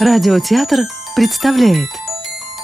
Радиотеатр представляет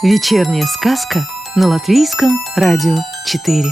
Вечерняя сказка на Латвийском радио 4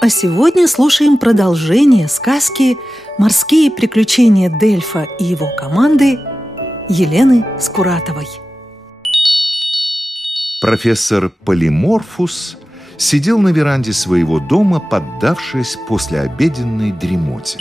А сегодня слушаем продолжение сказки «Морские приключения Дельфа и его команды» Елены Скуратовой Профессор Полиморфус сидел на веранде своего дома, поддавшись послеобеденной дремоте.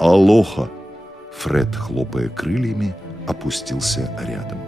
«Алоха!» Фред, хлопая крыльями, опустился рядом.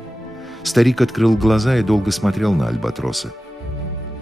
Старик открыл глаза и долго смотрел на Альбатроса.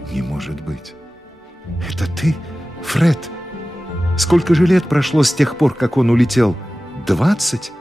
«Не может быть! Это ты, Фред? Сколько же лет прошло с тех пор, как он улетел? Двадцать?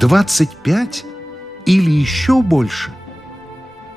Двадцать пять? Или еще больше?»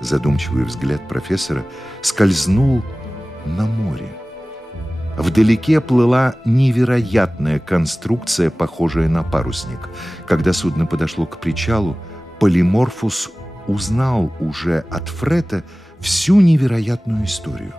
Задумчивый взгляд профессора скользнул на море. Вдалеке плыла невероятная конструкция, похожая на парусник. Когда судно подошло к причалу, Полиморфус узнал уже от Фрета всю невероятную историю.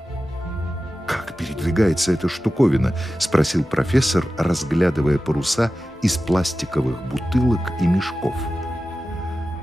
«Как передвигается эта штуковина?» – спросил профессор, разглядывая паруса из пластиковых бутылок и мешков.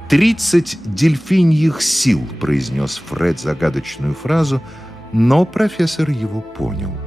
«Тридцать дельфиньих сил», – произнес Фред загадочную фразу, но профессор его понял –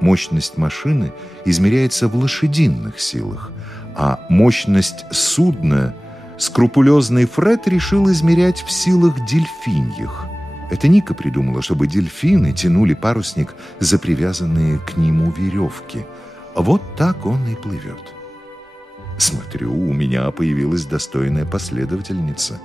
Мощность машины измеряется в лошадиных силах, а мощность судна скрупулезный Фред решил измерять в силах дельфиньих. Это Ника придумала, чтобы дельфины тянули парусник за привязанные к нему веревки. Вот так он и плывет. Смотрю, у меня появилась достойная последовательница.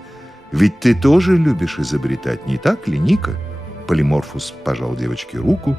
Ведь ты тоже любишь изобретать, не так ли, Ника? Полиморфус пожал девочке руку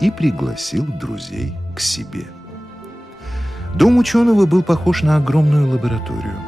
и пригласил друзей к себе. Дом ученого был похож на огромную лабораторию.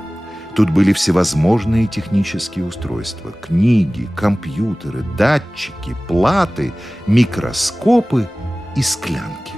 Тут были всевозможные технические устройства, книги, компьютеры, датчики, платы, микроскопы и склянки.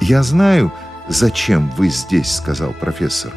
«Я знаю, зачем вы здесь», — сказал профессор.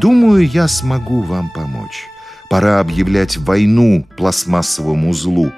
«Думаю, я смогу вам помочь. Пора объявлять войну пластмассовому узлу.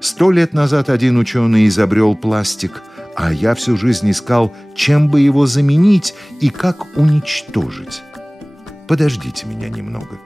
Сто лет назад один ученый изобрел пластик, а я всю жизнь искал, чем бы его заменить и как уничтожить. Подождите меня немного.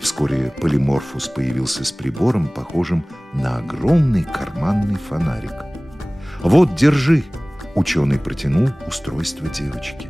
Вскоре Полиморфус появился с прибором, похожим на огромный карманный фонарик. «Вот, держи!» – ученый протянул устройство девочки.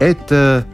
«Это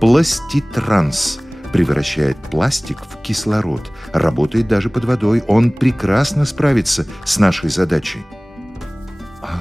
пластитранс – превращает пластик в кислород. Работает даже под водой. Он прекрасно справится с нашей задачей.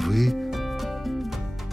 Вы...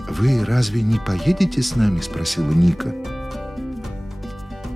Вы разве не поедете с нами? Спросила Ника.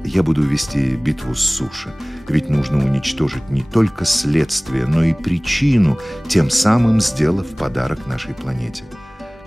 Я буду вести битву с суши. Ведь нужно уничтожить не только следствие, но и причину, тем самым сделав подарок нашей планете.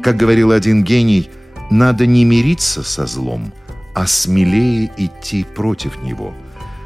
Как говорил один гений, надо не мириться со злом – а смелее идти против него.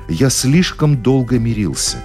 Я слишком долго мирился.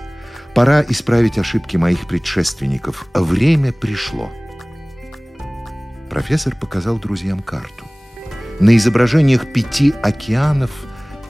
Пора исправить ошибки моих предшественников. Время пришло. Профессор показал друзьям карту. На изображениях пяти океанов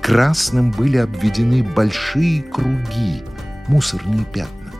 красным были обведены большие круги, мусорные пятна.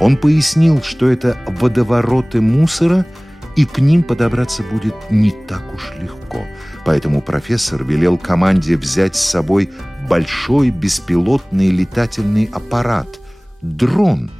Он пояснил, что это водовороты мусора – и к ним подобраться будет не так уж легко. Поэтому профессор велел команде взять с собой большой беспилотный летательный аппарат – дрон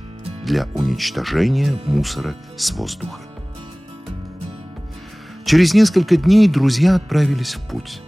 для уничтожения мусора с воздуха. Через несколько дней друзья отправились в путь.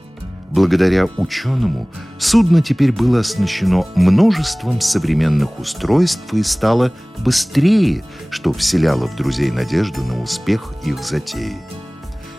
Благодаря ученому судно теперь было оснащено множеством современных устройств и стало быстрее, что вселяло в друзей надежду на успех их затеи.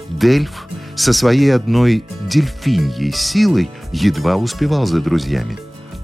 Дельф со своей одной дельфиньей силой едва успевал за друзьями.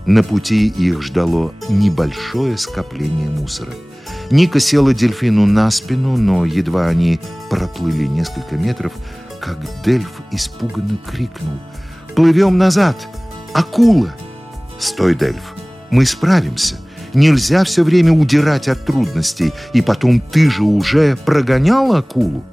На пути их ждало небольшое скопление мусора. Ника села дельфину на спину, но едва они проплыли несколько метров, как Дельф испуганно крикнул – Плывем назад. Акула. Стой, Дельф. Мы справимся. Нельзя все время удирать от трудностей. И потом ты же уже прогонял акулу.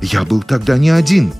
Я был тогда не один.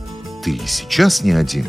Ты и сейчас не один.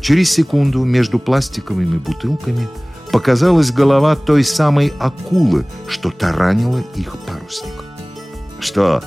Через секунду между пластиковыми бутылками показалась голова той самой акулы, что таранила их парусник. «Что,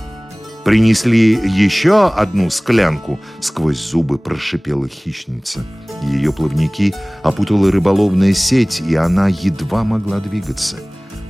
Принесли еще одну склянку, сквозь зубы прошипела хищница. Ее плавники опутала рыболовная сеть, и она едва могла двигаться.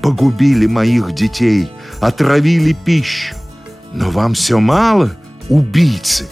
Погубили моих детей, отравили пищу. Но вам все мало, убийцы.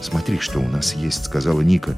Смотри, что у нас есть, сказала Ника.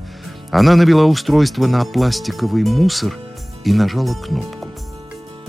Она навела устройство на пластиковый мусор и нажала кнопку.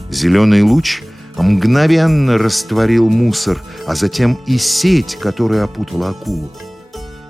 Зеленый луч мгновенно растворил мусор, а затем и сеть, которая опутала акулу.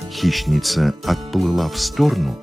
Хищница отплыла в сторону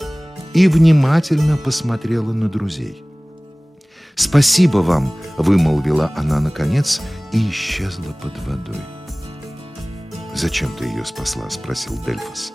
и внимательно посмотрела на друзей. «Спасибо вам!» — вымолвила она наконец и исчезла под водой. «Зачем ты ее спасла?» — спросил Дельфос.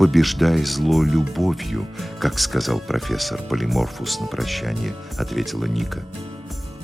«Побеждай зло любовью», как сказал профессор Полиморфус на прощание, ответила Ника.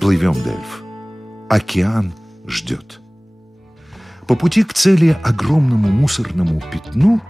«Плывем, Дельф. Океан ждет». По пути к цели огромному мусорному пятну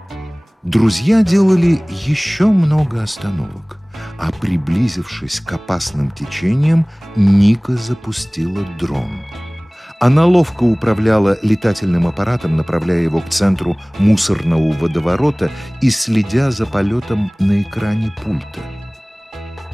друзья делали еще много остановок, а приблизившись к опасным течениям, Ника запустила дрон. Она ловко управляла летательным аппаратом, направляя его к центру мусорного водоворота и следя за полетом на экране пульта.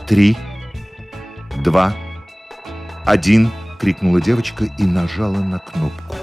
«Три, два, один!» — крикнула девочка и нажала на кнопку.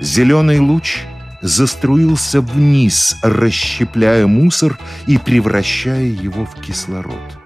Зеленый луч заструился вниз, расщепляя мусор и превращая его в кислород.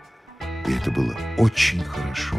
И это было очень хорошо.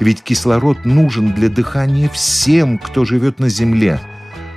Ведь кислород нужен для дыхания всем, кто живет на Земле.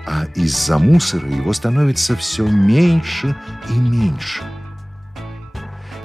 А из-за мусора его становится все меньше и меньше.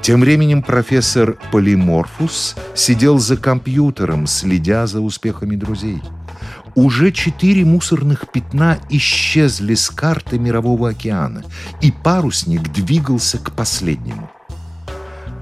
Тем временем профессор Полиморфус сидел за компьютером, следя за успехами друзей – уже четыре мусорных пятна исчезли с карты Мирового океана, и парусник двигался к последнему.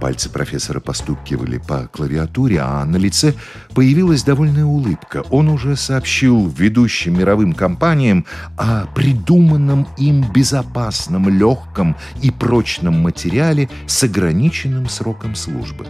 Пальцы профессора постукивали по клавиатуре, а на лице появилась довольная улыбка. Он уже сообщил ведущим мировым компаниям о придуманном им безопасном, легком и прочном материале с ограниченным сроком службы.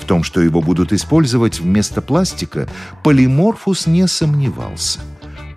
В том, что его будут использовать вместо пластика, Полиморфус не сомневался.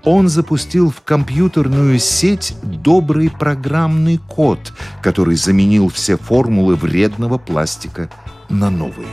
Он запустил в компьютерную сеть добрый программный код, который заменил все формулы вредного пластика на новые.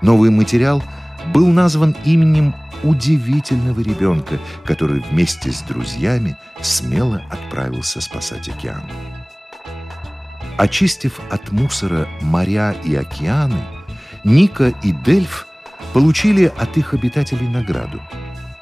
Новый материал был назван именем удивительного ребенка, который вместе с друзьями смело отправился спасать океан. Очистив от мусора моря и океаны, Ника и Дельф получили от их обитателей награду –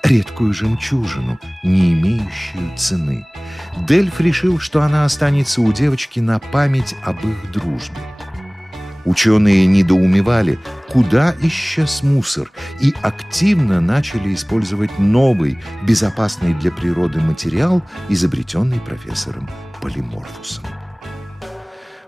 редкую жемчужину, не имеющую цены. Дельф решил, что она останется у девочки на память об их дружбе. Ученые недоумевали, куда исчез мусор, и активно начали использовать новый, безопасный для природы материал, изобретенный профессором Полиморфусом.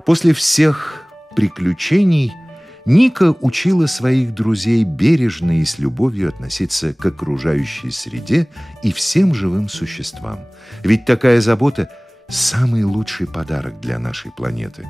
После всех приключений – Ника учила своих друзей бережно и с любовью относиться к окружающей среде и всем живым существам. Ведь такая забота – самый лучший подарок для нашей планеты.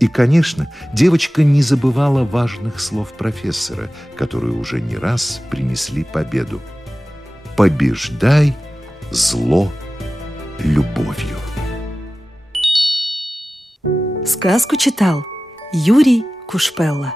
И, конечно, девочка не забывала важных слов профессора, которые уже не раз принесли победу. «Побеждай зло любовью». Сказку читал Юрий Кушпелла.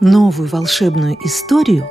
Новую волшебную историю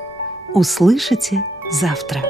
услышите завтра.